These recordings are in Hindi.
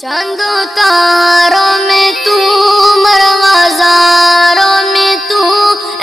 चंदो तारों में तू, मरवाजारों में तू,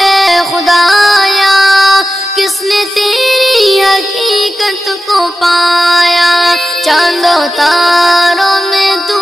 ए खुदाया, किसने तेरी हकीकत को पाया? चंदो तारों में तू,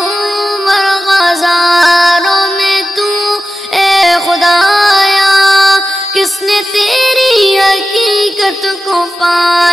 मरवाजारों में तू, ए खुदाया, किसने तेरी हकीकत को पाया?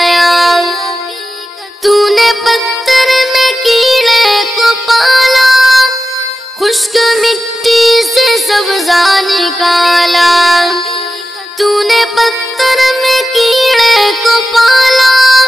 तूने पत्थर में कीड़े को पाला।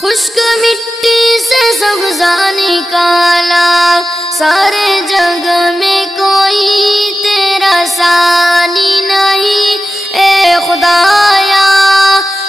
खुश्क मिट्टी से सब्जा निकाला। सारे जग में कोई तेरा सानी नहीं। ए खुदाया,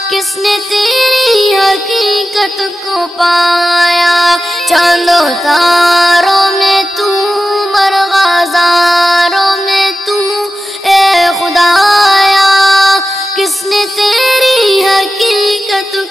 किसने तेरी हकीकत को पाया? चांदो तारों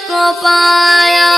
को पाया।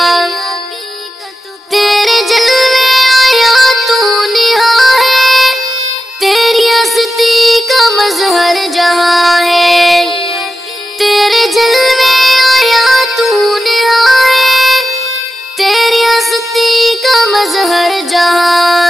तेरे जलवे आया तू निहा है तेरी हस्ती का मजहर जहाँ है। तेरे जलवे आया तू निहाए तेरी हस्ती का मजहर जहाँ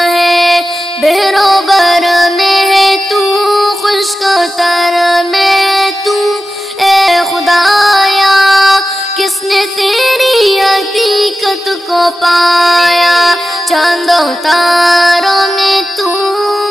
को पाया, चांदो तारों में तू,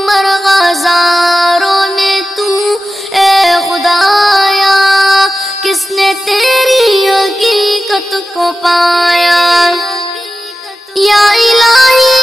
मरगाजारों में तू, ए खुदाया, किसने तेरी हकीकत को पाया? या इलाही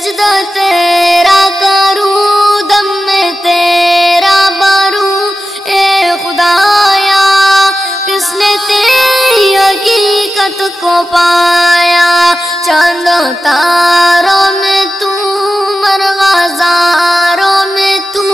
सजदा तेरा करूँ, दम में तेरा बारू ए खुदाया, किसने तेरी हकीकत को पाया? चांदो तारों में तू मरगाजारों में तू।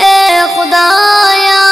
ए खुदाया,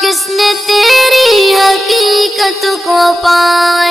किसने तेरी हकीकत को पाया?